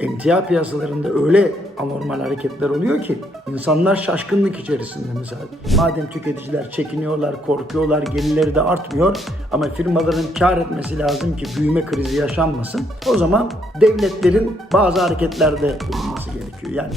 emtia piyasalarında öyle anormal hareketler oluyor ki insanlar şaşkınlık içerisinde mesela. Madem tüketiciler çekiniyorlar, korkuyorlar, gelirleri de artmıyor ama firmaların kar etmesi lazım ki büyüme krizi yaşanmasın. O zaman devletlerin bazı hareketlerde bulunması gerekiyor. Yani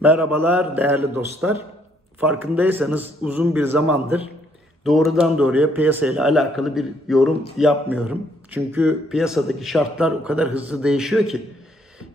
Merhabalar değerli dostlar. Farkındaysanız uzun bir zamandır doğrudan doğruya piyasayla alakalı bir yorum yapmıyorum. Çünkü piyasadaki şartlar o kadar hızlı değişiyor ki.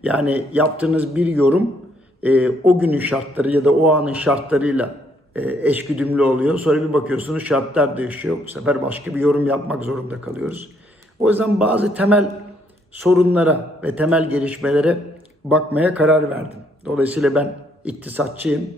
Yani yaptığınız bir yorum e, o günün şartları ya da o anın şartlarıyla e, eşgüdümlü oluyor. Sonra bir bakıyorsunuz şartlar değişiyor. Bu sefer başka bir yorum yapmak zorunda kalıyoruz. O yüzden bazı temel sorunlara ve temel gelişmelere bakmaya karar verdim. Dolayısıyla ben iktisatçıyım.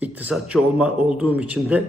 İktisatçı olma olduğum için de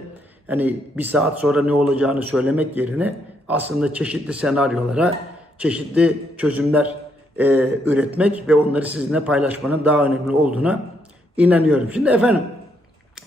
hani bir saat sonra ne olacağını söylemek yerine aslında çeşitli senaryolara, çeşitli çözümler e, üretmek ve onları sizinle paylaşmanın daha önemli olduğuna inanıyorum. Şimdi efendim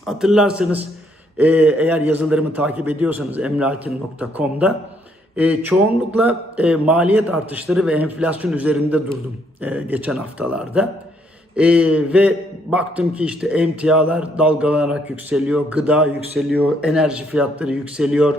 hatırlarsanız e, eğer yazılarımı takip ediyorsanız emlakin.com'da e, çoğunlukla e, maliyet artışları ve enflasyon üzerinde durdum e, geçen haftalarda. E, ve baktım ki işte emtialar dalgalanarak yükseliyor, gıda yükseliyor, enerji fiyatları yükseliyor,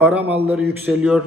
ara malları yükseliyor,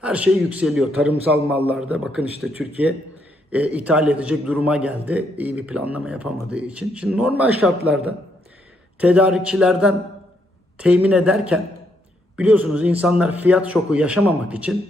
her şey yükseliyor. Tarımsal mallarda bakın işte Türkiye e, ithal edecek duruma geldi iyi bir planlama yapamadığı için. Şimdi normal şartlarda tedarikçilerden temin ederken biliyorsunuz insanlar fiyat şoku yaşamamak için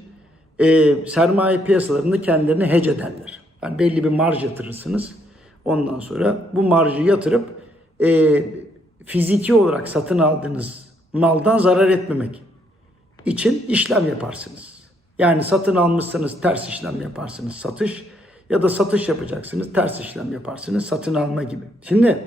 e, sermaye piyasalarında kendilerini hece ederler. Yani belli bir marj yatırırsınız. Ondan sonra bu marjı yatırıp e, fiziki olarak satın aldığınız maldan zarar etmemek için işlem yaparsınız. Yani satın almışsanız ters işlem yaparsınız satış ya da satış yapacaksınız ters işlem yaparsınız satın alma gibi. Şimdi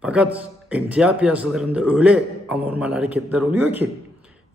fakat emtia piyasalarında öyle anormal hareketler oluyor ki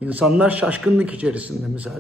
insanlar şaşkınlık içerisinde mesela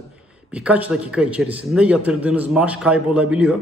birkaç dakika içerisinde yatırdığınız marş kaybolabiliyor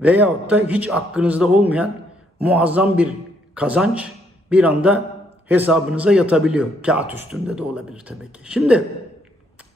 veyahut da hiç aklınızda olmayan muazzam bir kazanç bir anda hesabınıza yatabiliyor. Kağıt üstünde de olabilir tabii ki. Şimdi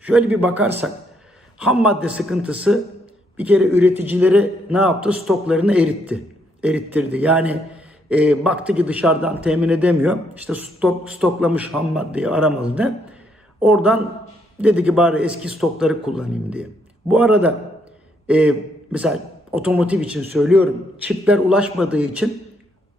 şöyle bir bakarsak ham madde sıkıntısı bir kere üreticileri ne yaptı? Stoklarını eritti. Erittirdi. Yani e, baktı ki dışarıdan temin edemiyor. İşte stok stoklamış ham maddeyi aramalı Oradan dedi ki bari eski stokları kullanayım diye. Bu arada e, mesela otomotiv için söylüyorum. Çipler ulaşmadığı için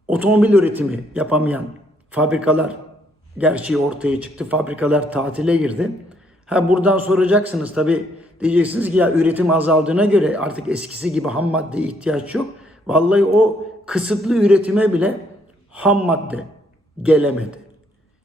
otomobil üretimi yapamayan fabrikalar gerçeği ortaya çıktı. Fabrikalar tatile girdi. Ha buradan soracaksınız tabi diyeceksiniz ki ya üretim azaldığına göre artık eskisi gibi ham maddeye ihtiyaç yok. Vallahi o kısıtlı üretime bile ham madde gelemedi.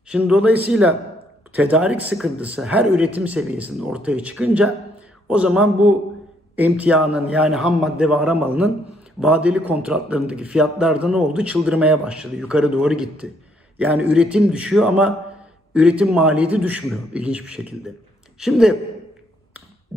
Şimdi dolayısıyla tedarik sıkıntısı her üretim seviyesinde ortaya çıkınca o zaman bu emtianın yani ham madde ve aramalının vadeli kontratlarındaki fiyatlarda ne oldu? Çıldırmaya başladı. Yukarı doğru gitti. Yani üretim düşüyor ama üretim maliyeti düşmüyor ilginç bir şekilde. Şimdi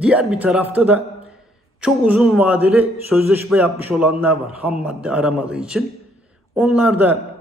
diğer bir tarafta da çok uzun vadeli sözleşme yapmış olanlar var ham madde aramalı için. Onlar da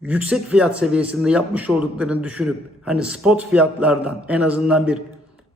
yüksek fiyat seviyesinde yapmış olduklarını düşünüp hani spot fiyatlardan en azından bir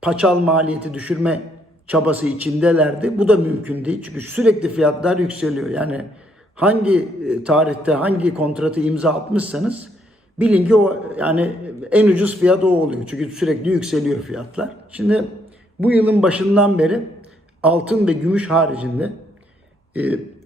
paçal maliyeti düşürme çabası içindelerdi. Bu da mümkün değil. Çünkü sürekli fiyatlar yükseliyor. Yani hangi e, tarihte hangi kontratı imza atmışsanız bilin ki o yani en ucuz fiyat o oluyor. Çünkü sürekli yükseliyor fiyatlar. Şimdi bu yılın başından beri altın ve gümüş haricinde e,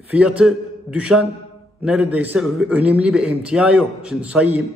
fiyatı düşen neredeyse önemli bir emtia yok. Şimdi sayayım.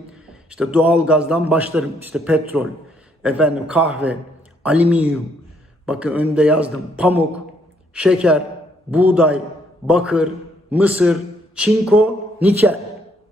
İşte doğal gazdan başlarım. İşte petrol, efendim kahve, alüminyum, bakın önünde yazdım. Pamuk, şeker, buğday, bakır, mısır, çinko, nikel.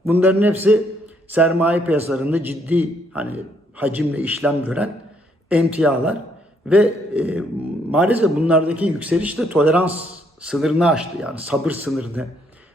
Bunların hepsi sermaye piyasalarında ciddi hani hacimle işlem gören emtialar ve e, maalesef bunlardaki yükseliş de tolerans sınırını aştı. Yani sabır sınırını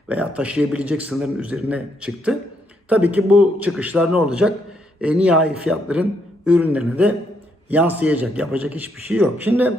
veya taşıyabilecek sınırın üzerine çıktı. Tabii ki bu çıkışlar ne olacak? E, nihai fiyatların ürünlerine de yansıyacak. Yapacak hiçbir şey yok. Şimdi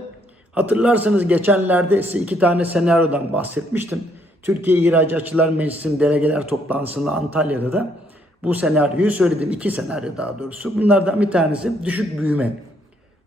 hatırlarsanız geçenlerde size iki tane senaryodan bahsetmiştim. Türkiye İhracatçılar Meclisi'nin delegeler toplantısında Antalya'da da bu senaryoyu söyledim. İki senaryo daha doğrusu. Bunlardan bir tanesi düşük büyüme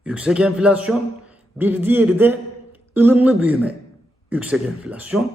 yüksek enflasyon. Bir diğeri de ılımlı büyüme yüksek enflasyon.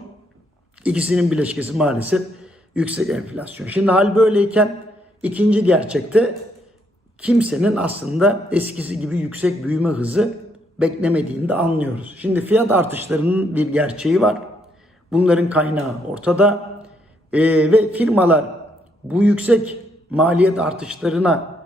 İkisinin bileşkesi maalesef yüksek enflasyon. Şimdi hal böyleyken ikinci gerçekte kimsenin aslında eskisi gibi yüksek büyüme hızı beklemediğini de anlıyoruz. Şimdi fiyat artışlarının bir gerçeği var. Bunların kaynağı ortada. Ee, ve firmalar bu yüksek maliyet artışlarına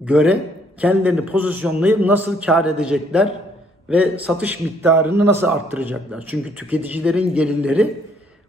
göre kendilerini pozisyonlayıp nasıl kar edecekler ve satış miktarını nasıl arttıracaklar? Çünkü tüketicilerin gelirleri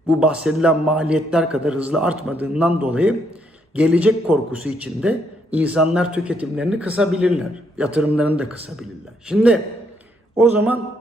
bu bahsedilen maliyetler kadar hızlı artmadığından dolayı gelecek korkusu içinde insanlar tüketimlerini kısabilirler. Yatırımlarını da kısabilirler. Şimdi o zaman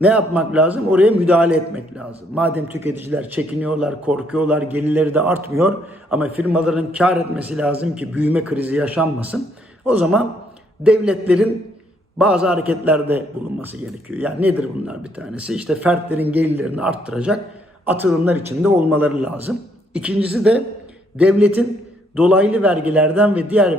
ne yapmak lazım? Oraya müdahale etmek lazım. Madem tüketiciler çekiniyorlar, korkuyorlar, gelirleri de artmıyor ama firmaların kar etmesi lazım ki büyüme krizi yaşanmasın. O zaman devletlerin bazı hareketlerde bulunması gerekiyor. Yani nedir bunlar bir tanesi? İşte fertlerin gelirlerini arttıracak atılımlar içinde olmaları lazım. İkincisi de devletin dolaylı vergilerden ve diğer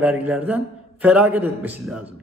vergilerden feragat etmesi lazım.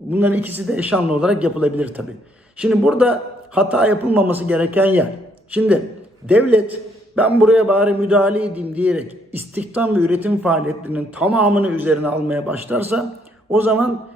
Bunların ikisi de eşanlı olarak yapılabilir tabii. Şimdi burada hata yapılmaması gereken yer. Şimdi devlet ben buraya bari müdahale edeyim diyerek istihdam ve üretim faaliyetlerinin tamamını üzerine almaya başlarsa o zaman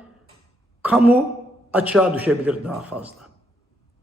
kamu açığa düşebilir daha fazla.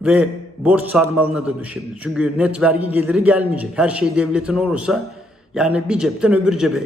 Ve borç sarmalına da düşebilir. Çünkü net vergi geliri gelmeyecek. Her şey devletin olursa yani bir cepten öbür cebe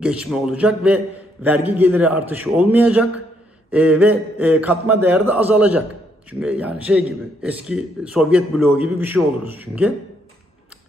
geçme olacak ve vergi geliri artışı olmayacak e, ve e, katma değer de azalacak. Çünkü yani şey gibi eski Sovyet bloğu gibi bir şey oluruz çünkü.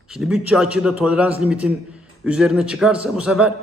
Şimdi bütçe açığı da tolerans limitin üzerine çıkarsa bu sefer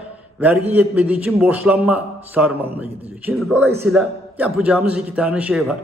vergi yetmediği için borçlanma sarmalına gidecek. Şimdi dolayısıyla yapacağımız iki tane şey var.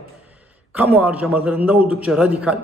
Kamu harcamalarında oldukça radikal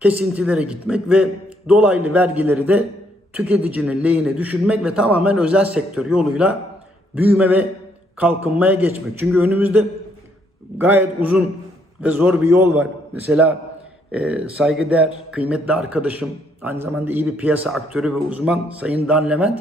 kesintilere gitmek ve dolaylı vergileri de tüketicinin lehine düşünmek ve tamamen özel sektör yoluyla büyüme ve kalkınmaya geçmek. Çünkü önümüzde gayet uzun ve zor bir yol var. Mesela e, saygıdeğer, kıymetli arkadaşım, aynı zamanda iyi bir piyasa aktörü ve uzman Sayın Dan Levent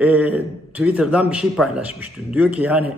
e, Twitter'dan bir şey paylaşmış dün. Diyor ki yani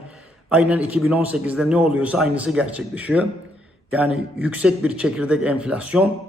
aynen 2018'de ne oluyorsa aynısı gerçekleşiyor. Yani yüksek bir çekirdek enflasyon.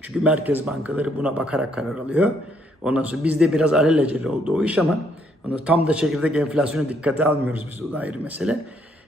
Çünkü merkez bankaları buna bakarak karar alıyor. Ondan sonra bizde biraz alelacele oldu o iş ama onu tam da çekirdek enflasyonu dikkate almıyoruz biz o da ayrı mesele.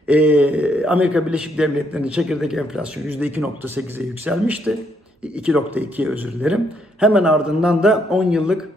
Ee, Amerika Birleşik Devletleri'nin çekirdek enflasyon %2.8'e yükselmişti. 2.2'ye özür dilerim. Hemen ardından da 10 yıllık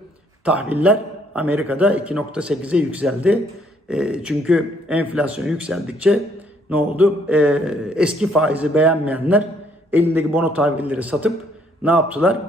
tahviller Amerika'da 2.8'e yükseldi. E, çünkü enflasyon yükseldikçe ne oldu? E, eski faizi beğenmeyenler elindeki bono tahvilleri satıp ne yaptılar?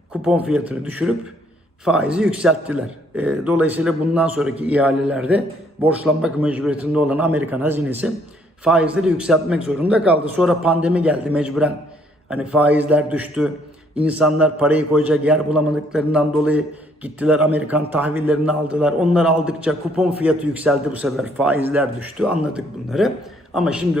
Kupon fiyatını düşürüp faizi yükselttiler. E, dolayısıyla bundan sonraki ihalelerde borçlanmak mecburiyetinde olan Amerikan hazinesi faizleri yükseltmek zorunda kaldı. Sonra pandemi geldi mecburen. Hani faizler düştü. İnsanlar parayı koyacak yer bulamadıklarından dolayı gittiler Amerikan tahvillerini aldılar. Onları aldıkça kupon fiyatı yükseldi bu sefer faizler düştü. Anladık bunları. Ama şimdi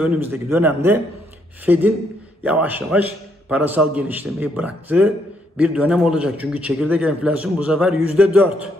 önümüzdeki dönemde Fed'in yavaş yavaş parasal genişlemeyi bıraktığı bir dönem olacak. Çünkü çekirdek enflasyon bu sefer yüzde dört.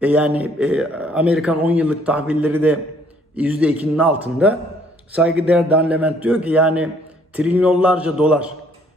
E yani e, Amerikan 10 yıllık tahvilleri de yüzde ikinin altında. Saygıdeğer Dan Levent diyor ki yani trilyonlarca dolar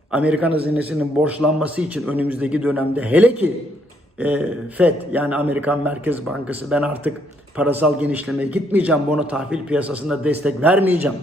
Amerikan hazinesinin borçlanması için önümüzdeki dönemde hele ki e, FED yani Amerikan Merkez Bankası ben artık parasal genişlemeye gitmeyeceğim, bono tahvil piyasasında destek vermeyeceğim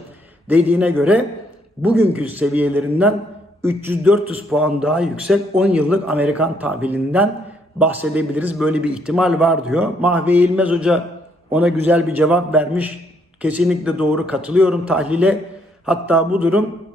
dediğine göre bugünkü seviyelerinden 300-400 puan daha yüksek 10 yıllık Amerikan tahvilinden bahsedebiliriz. Böyle bir ihtimal var diyor. Mahve İlmez Hoca ona güzel bir cevap vermiş. Kesinlikle doğru katılıyorum tahlile. Hatta bu durum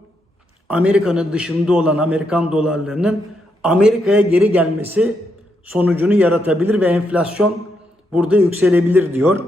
Amerika'nın dışında olan Amerikan dolarlarının Amerika'ya geri gelmesi sonucunu yaratabilir ve enflasyon burada yükselebilir diyor.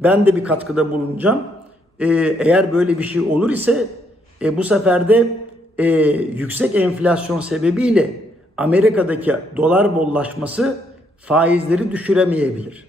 Ben de bir katkıda bulunacağım. Ee, eğer böyle bir şey olur ise e, bu sefer de e, yüksek enflasyon sebebiyle Amerika'daki dolar bollaşması faizleri düşüremeyebilir.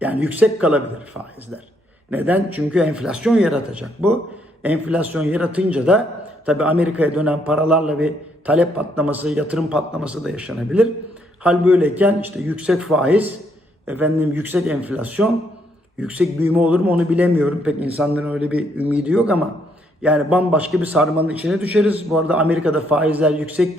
Yani yüksek kalabilir faizler. Neden? Çünkü enflasyon yaratacak bu. Enflasyon yaratınca da tabii Amerika'ya dönen paralarla bir talep patlaması, yatırım patlaması da yaşanabilir. Hal böyleyken işte yüksek faiz, efendim yüksek enflasyon, yüksek büyüme olur mu onu bilemiyorum. Pek insanların öyle bir ümidi yok ama Yani bambaşka bir sarmanın içine düşeriz. Bu arada Amerika'da faizler yüksek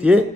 diye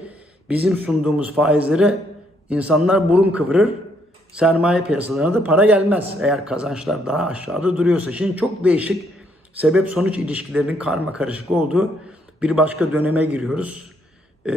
bizim sunduğumuz faizlere insanlar burun kıvırır. Sermaye piyasalarına da para gelmez eğer kazançlar daha aşağıda duruyorsa. Şimdi çok değişik sebep sonuç ilişkilerinin karma karışık olduğu bir başka döneme giriyoruz. Ee,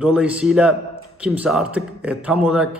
dolayısıyla kimse artık e, tam olarak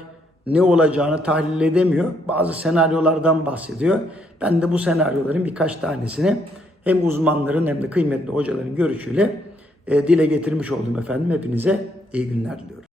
ne olacağını tahlil edemiyor. Bazı senaryolardan bahsediyor. Ben de bu senaryoların birkaç tanesini hem uzmanların hem de kıymetli hocaların görüşüyle e, dile getirmiş oldum efendim. Hepinize iyi günler diliyorum.